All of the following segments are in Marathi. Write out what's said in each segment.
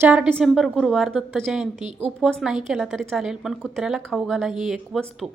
चार डिसेंबर गुरुवार दत्त जयंती. उपवास नाही केला तरी चालेल पण कुत्र्याला खाऊ घाला ही एक वस्तू.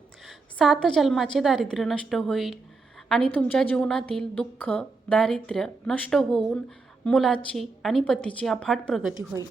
सात जन्माचे दारिद्र्य नष्ट होईल आणि तुमच्या जीवनातील दुःख दारिद्र्य नष्ट होऊन मुलाची आणि पतीची अफाट प्रगती होईल.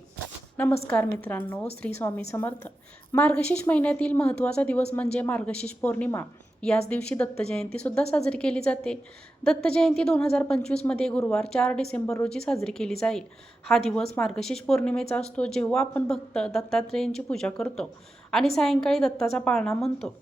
नमस्कार मित्रांनो श्री स्वामी समर्थ. मार्गशीर्ष महिन्यातील महत्त्वाचा दिवस म्हणजे मार्गशीर्ष पौर्णिमा. याच दिवशी दत्तजयंतीसुद्धा साजरी केली जाते. दत्तजयंती दोन हजार पंचवीसमध्ये गुरुवार चार डिसेंबर रोजी साजरी केली जाईल. हा दिवस मार्गशीर्ष पौर्णिमेचा असतो जेव्हा आपण भक्त दत्तात्रेयांची पूजा करतो आणि सायंकाळी दत्ताचा पाळणा म्हणतो.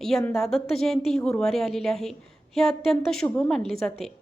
यंदा दत्तजयंती ही गुरुवारी आलेली आहे. हे अत्यंत शुभ मानले जाते.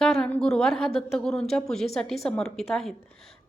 कारण गुरुवार हा दत्तगुरूंच्या पूजेसाठी समर्पित आहेत.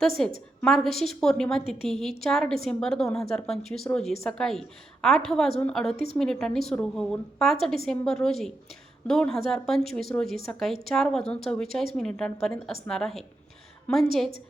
तसेच मार्गशीर्ष पौर्णिमा तिथी ही चार डिसेंबर दोन हजार पंचवीस रोजी सकाळी आठ वाजून अडतीस मिनिटांनी सुरू होऊन पाच डिसेंबर रोजी दोन हजार पंचवीस रोजी सकाळी चार वाजून चव्वेचाळीस मिनिटांपर्यंत असणार आहे. म्हणजेच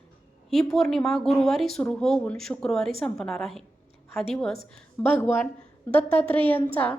ही पौर्णिमा गुरुवारी सुरू होऊन शुक्रवारी संपणार आहे. हा दिवस भगवान दत्तात्रेयांचा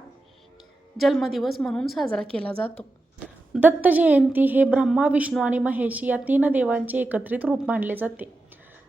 जन्मदिवस म्हणून साजरा केला जातो. दत्त जयंती हे ब्रह्मा विष्णू आणि महेश या तीन देवांचे एकत्रित रूप मानले जाते.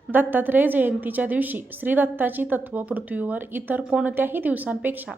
दत्तात्रेय जयंतीच्या दिवशी श्री दत्ताची तत्व पृथ्वीवर इतर कोणत्याही दिवसांपेक्षा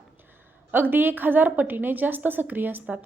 अगदी एक हजार पटीने जास्त सक्रिय असतात.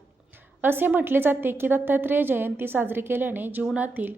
असे म्हटले जाते की दत्तात्रेय जयंती साजरी केल्याने जीवनातील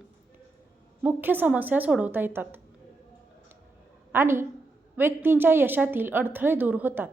मुख्य समस्या सोडवता येतात आणि व्यक्तींच्या यशातील अडथळे दूर होतात.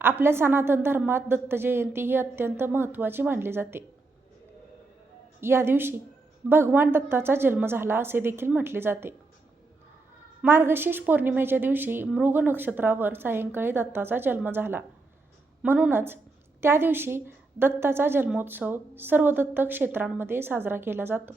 आपल्या सनातन धर्मात दत्त जयंती ही अत्यंत महत्त्वाची मानली जाते. या दिवशी भगवान दत्ताचा जन्म झाला असे देखील म्हटले जाते. मार्गशीर्ष पौर्णिमेच्या दिवशी मृग नक्षत्रावर सायंकाळी दत्ताचा जन्म झाला. म्हणूनच त्या दिवशी दत्ताचा जन्मोत्सव सर्व दत्त क्षेत्रांमध्ये साजरा केला जातो.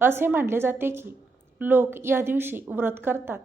असे मानले जाते की लोक या दिवशी व्रत करतात.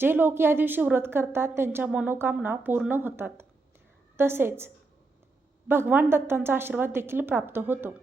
जे लोक या दिवशी व्रत करतात त्यांच्या मनोकामना पूर्ण होतात. तसेच भगवान दत्तांचा आशीर्वाद देखील प्राप्त होतो.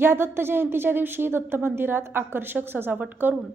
या दत्त जयंतीच्या दिवशी दत्त मंदिरात आकर्षक सजावट करून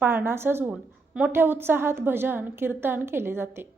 पाळणा सजवून मोठ्या उत्साहात भजन कीर्तन केले जाते.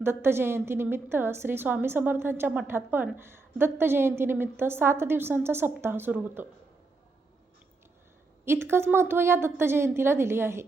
दत्त जयंतीनिमित्त श्री स्वामी समर्थांच्या मठात पण दत्त जयंतीनिमित्त सात दिवसांचा सप्ताह सुरू होतो. इतकंच महत्त्व या दत्त जयंतीला दिले आहे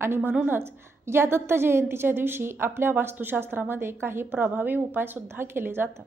आणि म्हणूनच या दत्त जयंतीच्या दिवशी आपल्या वास्तुशास्त्रामध्ये काही प्रभावी उपायसुद्धा केले जातात.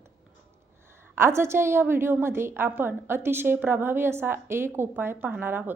आजच्या या व्हिडिओमध्ये आपण अतिशय प्रभावी असा एक उपाय पाहणार आहोत.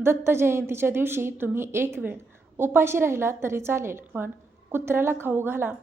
दत्त जयंतीच्या दिवशी तुम्ही एक वेळ उपाशी राहिला तरी चालेल पण कुत्र्याला खाऊ घाला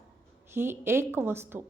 ही एक वस्तू.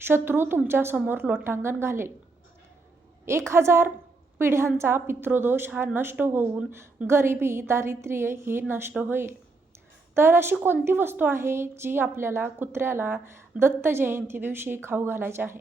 शत्रू तुमच्यासमोर लोटांगण घालेल. एक हजार पिढ्यांचा पितृदोष हा नष्ट होऊन गरिबी दारिद्र्य ही नष्ट होईल. तर अशी कोणती वस्तू आहे जी आपल्याला कुत्र्याला दत्त जयंती दिवशी खाऊ घालायची आहे?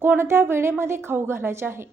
कोणत्या वेळेमध्ये खाऊ घालायचे आहे?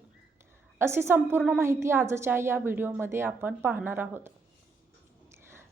अशी संपूर्ण माहिती आजच्या या व्हिडिओमध्ये आपण पाहणार आहोत.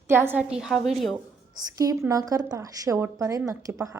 त्यासाठी हा व्हिडिओ स्किप न करता शेवटपर्यंत नक्की पहा.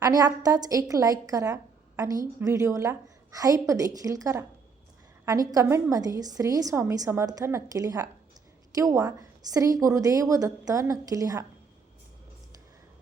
आणि आत्ताच एक लाईक करा आणि व्हिडिओला हाईप देखील करा. आणि कमेंटमध्ये श्री स्वामी समर्थ नक्की लिहा किंवा श्री गुरुदेव दत्त नक्की लिहा.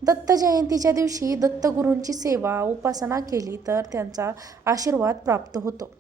दत्त जयंतीच्या दिवशी दत्तगुरूंची सेवा उपासना केली तर त्यांचा आशीर्वाद प्राप्त होतो.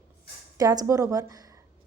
त्याचबरोबर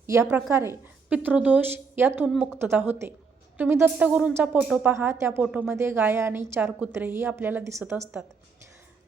या प्रकारे पितृदोष यातून मुक्तता होते. तुम्ही दत्तगुरूंचा फोटो पहा त्या फोटोमध्ये गाय आणि चार कुत्रेही आपल्याला दिसत असतात.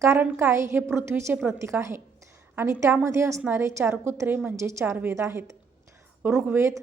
कारण काय? हे पृथ्वीचे प्रतीक आहे आणि त्यामध्ये असणारे चार कुत्रे म्हणजे चार वेद आहेत. ऋग्वेद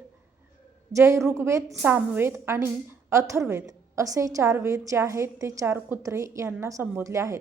जय ऋग्वेद सामवेद आणि अथर्वेद असे चार वेद जे आहेत ते चार कुत्रे यांना संबोधले आहेत.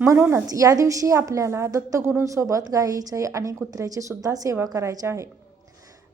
म्हणूनच या दिवशी आपल्याला दत्तगुरूंसोबत गायीचे आणि कुत्र्याची सुद्धा सेवा करायची आहे.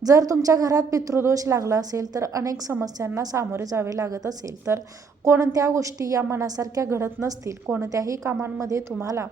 जर तुमच्या घरात पितृदोष लागला असेल तर अनेक समस्यांना सामोरे जावे लागत असेल तर कोणत्या गोष्टी या मनासारख्या घडत नसतील कोणत्याही कामांमध्ये तुम्हाला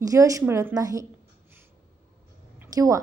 यश मिळत नाही. किंवा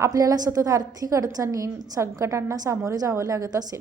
आपल्याला सतत आर्थिक अडचणी संकटांना सामोरे जावं लागत असेल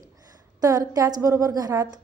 तर त्याचबरोबर घरात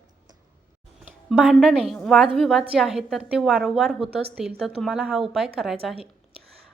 भांडणे वादविवाद जे आहेत तर ते वारंवार होत असतील तर तुम्हाला हा उपाय करायचा आहे.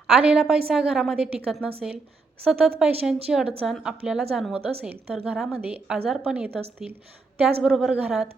आलेला पैसा घरामध्ये टिकत नसेल सतत पैशांची अडचण आपल्याला जाणवत असेल तर घरामध्ये आजारपण येत असतील त्याचबरोबर घरात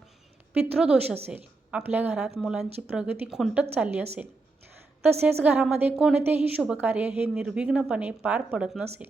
पितृदोष असेल आपल्या घरात मुलांची प्रगती खुंटत चालली असेल तसेच घरामध्ये कोणतेही शुभकार्य हे निर्विघ्नपणे पार पडत नसेल.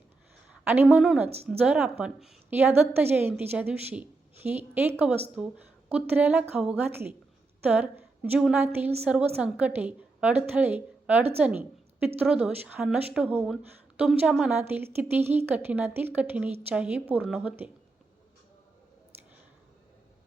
आणि म्हणूनच जर आपण या दत्त जयंतीच्या दिवशी ही एक वस्तू कुत्र्याला खाऊ घातली तर जीवनातील सर्व संकटे अडथळे अडचणी पितृदोष हा नष्ट होऊन तुमच्या मनातील कितीही कठीणातील कठीण इच्छाही पूर्ण होते.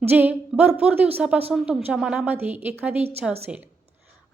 जे भरपूर दिवसापासून तुमच्या मनामध्ये एखादी इच्छा असेल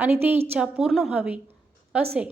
आणि ती इच्छा पूर्ण व्हावी असे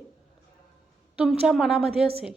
तुमच्या मनामध्ये असेल.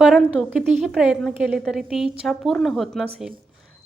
परंतु कितीही प्रयत्न केले तरी ती इच्छा पूर्ण होत नसेल.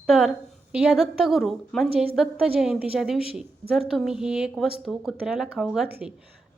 तर या दत्तगुरू म्हणजेच दत्त जयंतीच्या दिवशी जर तुम्ही ही एक वस्तू कुत्र्याला खाऊ घातली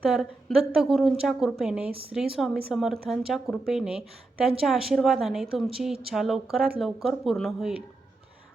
तर दत्तगुरूंच्या कृपेने श्री स्वामी समर्थांच्या कृपेने त्यांच्या आशीर्वादाने तुमची इच्छा लवकरात लवकर पूर्ण होईल.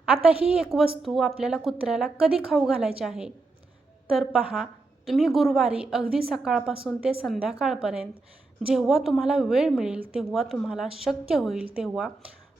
आता ही एक वस्तू आपल्याला कुत्र्याला कधी खाऊ घालायची आहे? तर पहा तुम्ही गुरुवारी अगदी सकाळपासून ते संध्याकाळपर्यंत जेव्हा तुम्हाला वेळ मिळेल तेव्हा तुम्हाला शक्य होईल तेव्हा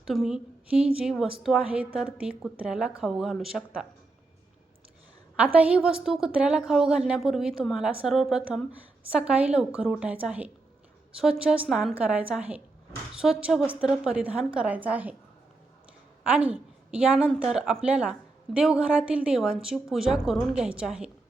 तुम्ही ही जी वस्तू आहे तर ती कुत्र्याला खाऊ घालू शकता. आता ही वस्तू कुत्र्याला खाऊ घालण्यापूर्वी तुम्हाला सर्वप्रथम सकाळी लवकर उठायचं आहे. स्वच्छ स्नान करायचं आहे. स्वच्छ वस्त्र परिधान करायचं आहे. आणि यानंतर आपल्याला देवघरातील देवांची पूजा करून घ्यायची आहे.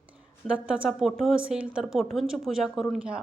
दत्ताचा पोठो असेल तर पोठोंची पूजा करून घ्या.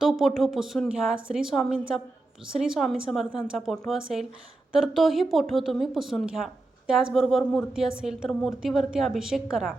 तो पोठो पुसून घ्या. श्री स्वामींचा श्री स्वामी समर्थांचा पोठो असेल तर तोही पोठो तुम्ही पुसून घ्या. त्याचबरोबर मूर्ती असेल तर मूर्तीवरती अभिषेक करा.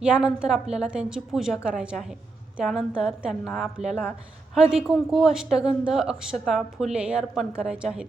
यानंतर आपल्याला त्यांची पूजा करायची आहे. त्यानंतर त्यांना आपल्याला हळदी कुंकू अष्टगंध अक्षता फुले अर्पण करायचे आहेत.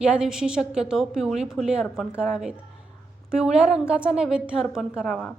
या दिवशी शक्यतो पिवळी फुले अर्पण करावेत. पिवळ्या रंगाचा नैवेद्य अर्पण करावा.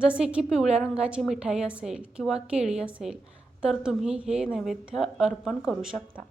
जसे की पिवळ्या रंगाची मिठाई असेल किंवा केळी असेल तर तुम्ही हे नैवेद्य अर्पण करू शकता.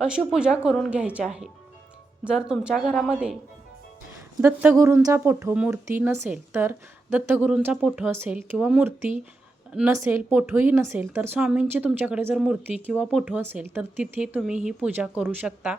अशी पूजा करून घ्यायची आहे. जर तुमच्या घरामध्ये दत्तगुरूंचा पोठो मूर्ती नसेल तर दत्तगुरूंचा पोठो असेल किंवा मूर्ती नसेल पोठोही नसेल तर स्वामींची तुमच्याकडे जर मूर्ती किंवा पोठो असेल तर तिथे तुम्ही ही पूजा करू शकता.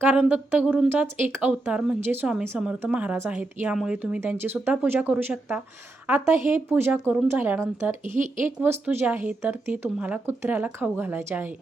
कारण दत्तगुरूंचाच एक अवतार म्हणजे स्वामी समर्थ महाराज आहेत. यामुळे तुम्ही त्यांची सुद्धा पूजा करू शकता. आता हे पूजा करून झाल्यानंतर ही एक वस्तू जी आहे तर ती तुम्हाला कुत्र्याला खाऊ घालायची आहे.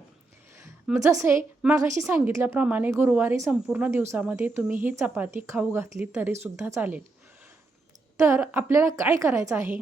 जसे मागाशी सांगितल्याप्रमाणे गुरुवारी संपूर्ण दिवसामध्ये तुम्ही ही चपाती खाऊ घातली तरीसुद्धा चालेल. तर आपल्याला काय करायचं आहे?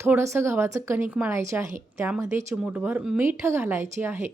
थोडंसं गव्हाचं कणिक मळायचे आहे. त्यामध्ये चिमूटभर मीठ घालायचे आहे.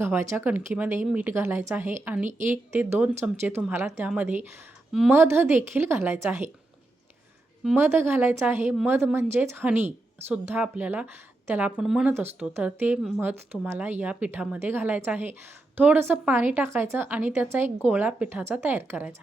गव्हाच्या कणकीमध्ये मीठ घालायचं आहे आणि एक ते दोन चमचे तुम्हाला त्यामध्ये मध देखील घालायचं आहे. मध घालायचं आहे. मध म्हणजेच हनीसुद्धा आपल्याला त्याला आपण म्हणत असतो. तर ते मध तुम्हाला या पिठामध्ये घालायचं आहे. थोडंसं पाणी टाकायचं आणि त्याचा एक गोळा पिठाचा तयार करायचा.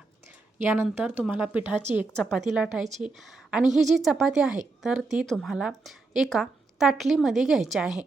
यानंतर तुम्हाला पिठाची एक चपाती लाटायची आणि ही जी चपाती आहे तर ती तुम्हाला एका ताटलीमध्ये घ्यायची आहे.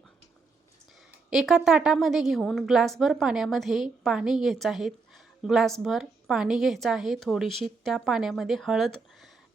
एका ताटामध्ये घेऊन ग्लासभर पाण्यामध्ये पाणी घ्यायचं आहे. ग्लासभर पाणी घ्यायचं आहे. थोडीशी त्या पाण्यामध्ये हळद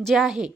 जी आहे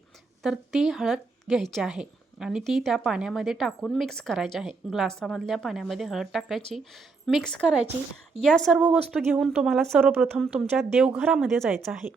तर ती हळद घ्यायची आहे आणि ती त्या पाण्यामध्ये टाकून मिक्स करायची आहे. ग्लासामधल्या पाण्यामध्ये हळद टाकायची मिक्स करायची. या सर्व वस्तू घेऊन तुम्हाला सर्वप्रथम तुमच्या देवघरामध्ये जायचं आहे.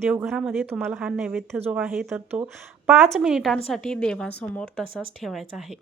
देवघरामध्ये तुम्हाला हा नैवेद्य जो आहे तर तो पाच मिनिटांसाठी देवासमोर तसाच ठेवायचा आहे.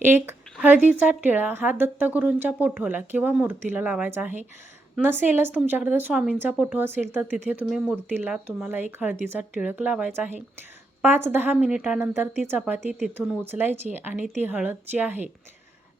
एक हळदीचा टिळा हा दत्तगुरूंच्या पोठोला किंवा मूर्तीला लावायचा आहे. नसेलच तुमच्याकडे जर स्वामींचा पोठो असेल तर तिथे तुम्ही मूर्तीला तुम्हाला एक हळदीचा टिळक लावायचा आहे. पाच दहा मिनिटानंतर ती चपाती तिथून उचलायची आणि ती हळद जी आहे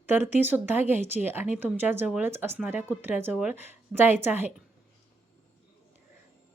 तर ती सुद्धा घ्यायची आणि तुमच्या जवळच असणाऱ्या कुत्र्याजवळ जायचं आहे.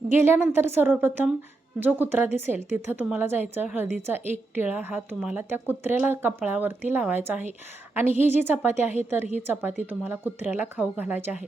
गेल्यानंतर सर्वप्रथम जो कुत्रा दिसेल तिथं तुम्हाला जायचं. हळदीचा एक टिळा हा तुम्हाला त्या कुत्र्याला कपाळावरती लावायचा आहे. आणि ही जी चपाती आहे तर ही चपाती तुम्हाला कुत्र्याला खाऊ घालायची आहे.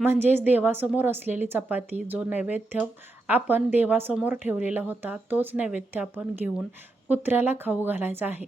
म्हणजेच देवासमोर असलेली चपाती जो नैवेद्य आपण देवासमोर ठेवलेला होता तोच नैवेद्य आपण घेऊन कुत्र्याला खाऊ घालायचा आहे.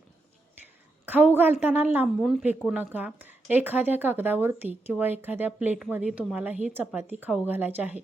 खाऊ घालताना लांबून फेकू नका. एखाद्या कागदावरती किंवा एखाद्या प्लेटमध्ये तुम्हाला ही चपाती खाऊ घालायची आहे.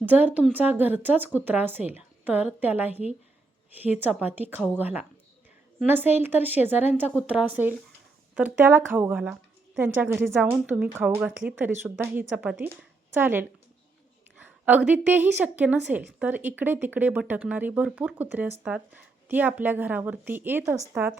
जर तुमचा घरचाच कुत्रा असेल तर त्यालाही ही चपाती खाऊ घाला. नसेल तर शेजाऱ्यांचा कुत्रा असेल तर त्याला खाऊ घाला. त्यांच्या घरी जाऊन तुम्ही खाऊ घातली तरीसुद्धा ही चपाती चालेल. अगदी तेही शक्य नसेल तर इकडे तिकडे भटकणारी भरपूर कुत्रे असतात. ती आपल्या घरावरती येत असतात.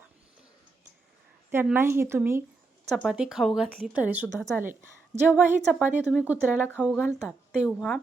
त्यांनाही तुम्ही चपाती खाऊ घातली तरीसुद्धा चालेल. जेव्हा ही चपाती तुम्ही कुत्र्याला खाऊ घालतात तेव्हा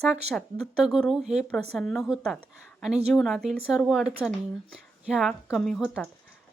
साक्षात दत्तगुरू हे प्रसन्न होतात आणि जीवनातील सर्व अडचणी ह्या कमी होतात.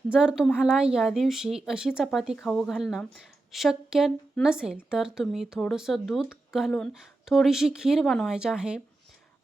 जर तुम्हाला या दिवशी अशी चपाती खाऊ घालणं शक्य नसेल तर तुम्ही थोडंसं दूध घालून थोडीशी खीर बनवायची आहे.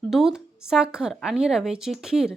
दूध साखर आणि रव्याची खीर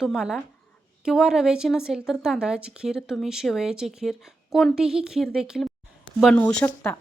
तुम्हाला किंवा रव्याची नसेल तर तांदळाची खीर तुम्ही शेवयाची खीर कोणतीही खीर देखील बनवू शकता.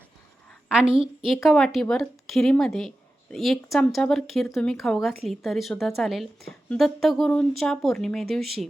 आणि एका वाटीभर खिरीमध्ये एक चमचाभर खीर तुम्ही खाऊ घातली तरीसुद्धा चालेल. दत्तगुरूंच्या पौर्णिमे दिवशी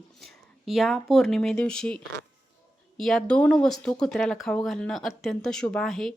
या पौर्णिमे दिवशी या दोन वस्तू कुत्र्याला खाऊ घालणं अत्यंत शुभ आहे.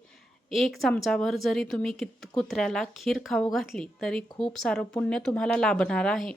एक चमचाभर जरी तुम्ही कित कुत्र्याला खीर खाऊ घातली तरी खूप सारं पुण्य तुम्हाला लाभणार आहे.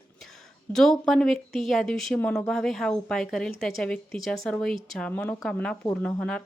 जो पण व्यक्ती या दिवशी मनोभावे हा उपाय करेल त्याच्या व्यक्तीच्या सर्व इच्छा मनोकामना पूर्ण होणार.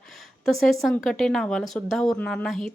तसेच संकटे नावाला सुद्धा उरणार नाहीत.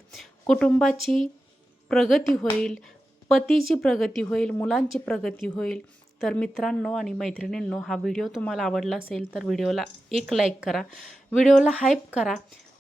कुटुंबाची प्रगती होईल पतीची प्रगती होईल मुलांची प्रगती होईल. तर मित्रांनो आणि मैत्रिणींनो हा व्हिडिओ तुम्हाला आवडला असेल तर व्हिडिओला एक लाईक करा. व्हिडिओला हाईप करा.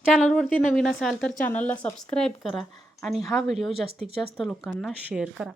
चॅनलवरती नवीन असाल तर चॅनलला सबस्क्राईब करा आणि हा व्हिडिओ जास्तीत जास्त लोकांना शेअर करा.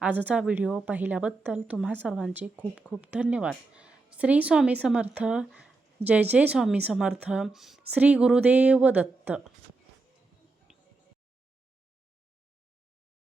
आजचा व्हिडिओ पाहिल्याबद्दल तुम्हा सर्वांचे खूप खूप धन्यवाद. श्री स्वामी समर्थ. जय जय स्वामी समर्थ. श्री गुरुदेव दत्त.